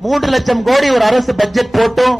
மூன்று லட்சம் கோடி ஒரு அரசு பட்ஜெட் போட்டும்.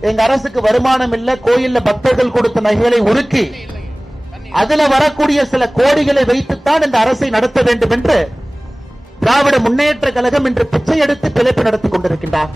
எங்க அரசுக்கு வருமானம் இல்ல கோயில்ல பக்தர்கள் கொடுத்த நகைகளை உருக்கி அதுல வரக்கூடிய சில கோடிகளை வைத்துத்தான் இந்த அரசை நடத்த வேண்டும் என்று திராவிட முன்னேற்ற கழகம் இன்று பிச்சை எடுத்து பிழைப்பு நடத்திக் கொண்டிருக்கின்றார்.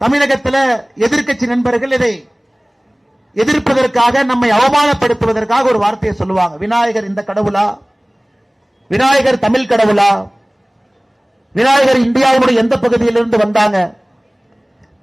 தமிழகத்துல எதிர்க்கட்சி நண்பர்கள் இதை எதிர்ப்பதற்காக நம்மை அவமானப்படுத்துவதற்காக ஒரு வார்த்தையை சொல்லுவாங்க. விநாயகர் இந்த கடவுளா? விநாயகர் தமிழ் கடவுளா? விநாயகர் இந்தியாவினுடைய எந்த பகுதியிலிருந்து வந்தாங்க?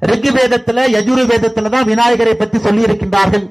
ரிக்கு வேதத்துல யஜுரு வேதத்துல தான் விநாயகரை பற்றி சொல்லி இருக்கின்றார்கள்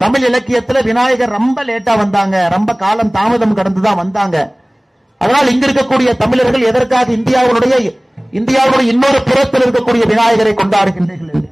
தமிழ் இலக்கியத்துல விநாயகர் ரொம்ப லேட்டா வந்தாங்க. ரொம்ப காலம் தாமதம் கடந்து தான் வந்தாங்க. அதனால் இங்க இருக்கக்கூடிய தமிழர்கள் எதற்காக இந்தியாவுடைய இந்தியாவுடைய இன்னொரு புறத்தில் இருக்கக்கூடிய விநாயகரை கொண்டாடுகின்றீர்கள்?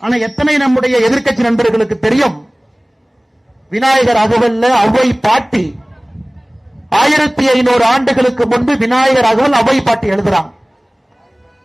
ஆனா எத்தனை நம்முடைய எதிர்க்கட்சி நண்பர்களுக்கு தெரியும்? விநாயகர் அகவல்ல அவ்வை பாட்டி. ஆயிரத்தி ஐநூறு ஆண்டுகளுக்கு முன்பு விநாயகர் அகவல் அவ்வை பாட்டி எழுதுறான்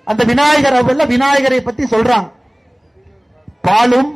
அந்த விநாயகர் அகவல்ல விநாயகரை பத்தி சொல்றான் பாலும்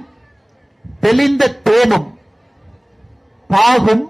தெளிந்த தேனும் பாகும்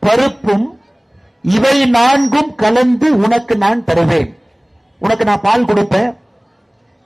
பருப்பும் இவை நான்கும் கலந்து உனக்கு நான் தருவேன். உனக்கு நான் பால் கொடுப்பேன்.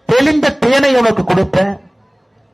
தெளிந்த தேனை உனக்கு கொடுப்பேன்.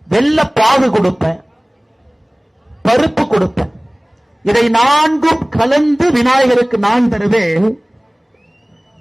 வெள்ள பாகு கொடுப்பேன். பருப்பு கொடுப்பேன். இதை நான்கும் கலந்து விநாயகருக்கு நான் தருவேன்.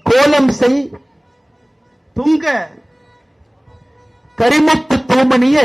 கோலம் செய் துங்க. கரிமுத்து தூமணிய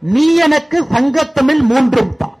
நீ எனக்கு சங்கத்தமிழ் மூன்றும் தான்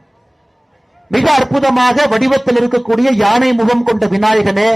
மிக அற்புதமாக வடிவத்தில் இருக்கக்கூடிய யானை முகம் கொண்ட விநாயகனே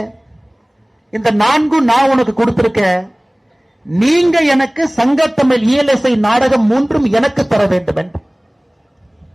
இந்த நான்கும் நான் உனக்கு கொடுத்திருக்கேன். நீங்க எனக்கு சங்கத்தமிழ் இயலிசை நாடகம் மூன்றும் எனக்கு தர வேண்டும் என்று.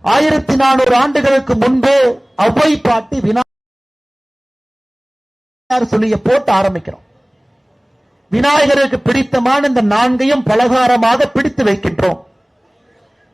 ஆயிரத்தி நானூறு ஆண்டுகளுக்கு முன்பு அவ்வை பாட்டி விநாயகர் சொல்லிய போட்டு ஆரம்பிக்கிறோம். விநாயகருக்கு பிடித்தமான இந்த நான்கையும் பலகாரமாக பிடித்து வைக்கின்றோம்.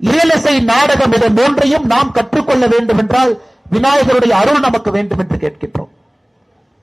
இயலிசை நாடகம் இதை மூன்றையும் நாம் கற்றுக்கொள்ள வேண்டும் என்றால் விநாயகருடைய அருள் நமக்கு வேண்டும் என்று கேட்கின்றோம்.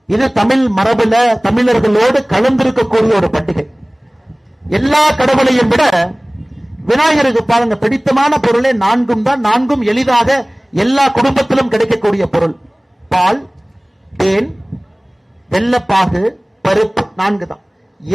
இது தமிழ் மரபுல தமிழர்களோடு கலந்திருக்கக்கூடிய ஒரு பண்டிகை. எல்லா கடவுளையும் விட விநாயகருக்கு பாருங்க பிடித்தமான பொருளே நான்கும் தான். நான்கும் எளிதாக எல்லா குடும்பத்திலும் கிடைக்கக்கூடிய பொருள். பால் தேன் வெள்ளப்பாகு பருப்பு நான்கு தான்.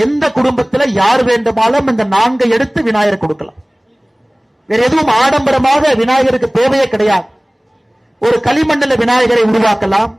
எந்த குடும்பத்துல யார் வேண்டுமானாலும் இந்த நான்கை எடுத்து விநாயகர் கொடுக்கலாம். வேற எதுவும் ஆடம்பரமாக விநாயகருக்கு தேவையே கிடையாது. ஒரு களிமண்ணில் விநாயகரை உருவாக்கலாம்.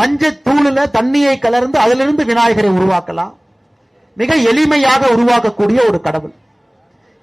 மஞ்சள் தூளுல தண்ணியை கலர்ந்து அதிலிருந்து விநாயகரை உருவாக்கலாம். மிக எளிமையாக உருவாக்கக்கூடிய ஒரு கடவுள்.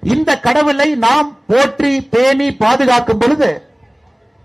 இந்த கடவுளை நாம் போற்றி பேணி பாதுகாக்கும் பொழுது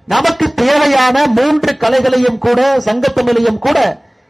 நமக்கு தேவையான மூன்று கலைகளையும் கூட சங்கத்தமிழையும் கூட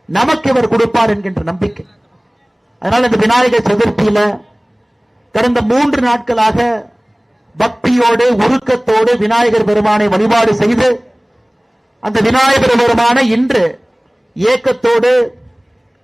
நமக்கு இவர் கொடுப்பார் என்கின்ற நம்பிக்கை. அதனால் இந்த விநாயகர் சதுர்த்தியில கடந்த மூன்று நாட்களாக பக்தியோடு உருக்கத்தோடு விநாயகர் பெருமானை வழிபாடு செய்து அந்த விநாயகர் பெருமானை இன்று ஏக்கத்தோடு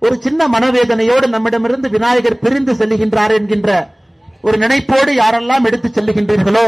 ஒரு சின்ன மனவேதனையோடு நம்மிடமிருந்து விநாயகர் பிரிந்து செல்லுகின்றார் என்கின்ற ஒரு நினைப்போடு யாரெல்லாம் எடுத்து செல்லுகின்றீர்களோ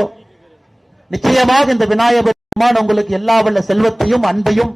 நிச்சயமாக இந்த விநாயகர் பெருமான் உங்களுக்கு எல்லா வல்ல செல்வத்தையும் அன்பையும்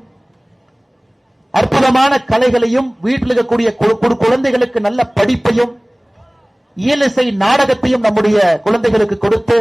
அற்புதமான கலைகளையும் வீட்டில் இருக்கக்கூடிய குழந்தைகளுக்கு நல்ல படிப்பையும் இயலிசை நாடகத்தையும் நம்முடைய குழந்தைகளுக்கு கொடுத்து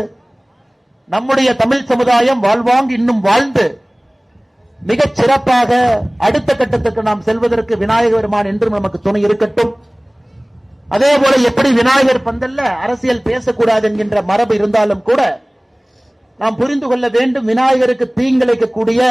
நம்முடைய தமிழ் சமுதாயம் வாழ்வாங்கு இன்னும் வாழ்ந்து மிகச் சிறப்பாக அடுத்த கட்டத்துக்கு நாம் செல்வதற்கு விநாயகர் பெருமான் என்றும் நமக்கு துணை இருக்கட்டும். அதே போல எப்படி விநாயகர் பந்தல்ல அரசியல் பேசக்கூடாது என்கின்ற மரபு இருந்தாலும் கூட நாம் புரிந்து கொள்ள வேண்டும் விநாயகருக்கு தீங்கிழைக்கக்கூடிய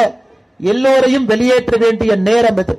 எல்லோரையும் வெளியேற்ற வேண்டிய நேரம் இது.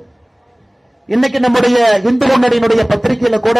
இன்னைக்கு நம்முடைய இந்து முன்னணியினுடைய பத்திரிகையில கூட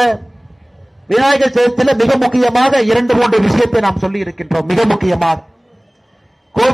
விநாயகர் சதுர்த்தியில மிக முக்கியமாக இரண்டு மூன்று விஷயத்தை நாம் சொல்லி இருக்கின்றோம் மிக முக்கியமாக.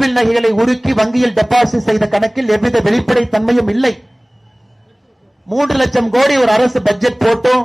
கோவில் நகைகளை உருக்கி வங்கியில் டெபாசிட் செய்த கணக்கில் எவ்வித வெளிப்படை தன்மையும் இல்லை. மூன்று லட்சம் கோடி ஒரு அரசு பட்ஜெட் போட்டோம்.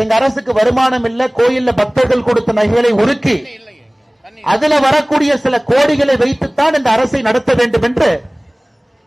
எங்க அரசுக்கு வருமானம் இல்ல. கோயில்ல பக்தர்கள் கொடுத்த நகைகளை உருக்கி அதுல வரக்கூடிய சில கோடிகளை வைத்துத்தான் இந்த அரசை நடத்த வேண்டும் என்று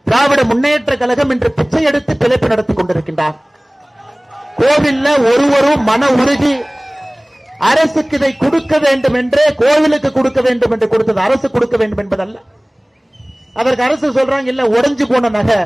திராவிட முன்னேற்ற கழகம் இன்று பிச்சை எடுத்து பிழைப்பு நடத்திக் கொண்டிருக்கின்றார். கோவில்ல ஒருவரும் மன உருகி அரசுக்கு இதை கொடுக்க வேண்டும் என்று கோவிலுக்கு கொடுக்க வேண்டும் என்று கொடுத்தது அரசு கொடுக்க வேண்டும் என்பதல்ல. அதற்கு அரசு சொல்றாங்க இல்ல உடைஞ்சு போன நகை.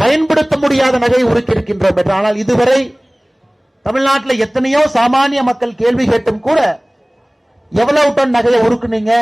பயன்படுத்த முடியாத நகை உருக்கியிருக்கின்றோம் என்று. ஆனால் இதுவரை தமிழ்நாட்டில் எத்தனையோ சாமானிய மக்கள் கேள்வி கேட்டும் கூட எவ்வளவு டன் நகையை உருக்குனீங்க?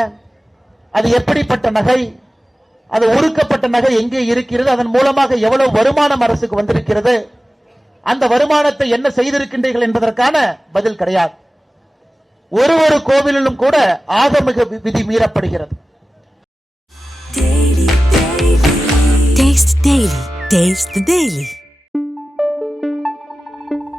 அது எப்படிப்பட்ட நகை? அது உருக்கப்பட்ட நகை எங்கே இருக்கிறது? அதன் மூலமாக எவ்வளவு வருமானம் அரசுக்கு வந்திருக்கிறது? அந்த வருமானத்தை என்ன செய்திருக்கின்றீர்கள் என்பதற்கான பதில் கிடையாது. ஒரு ஒரு கோவிலிலும் கூட ஆகமிக விதி மீறப்படுகிறது. Taste the daily.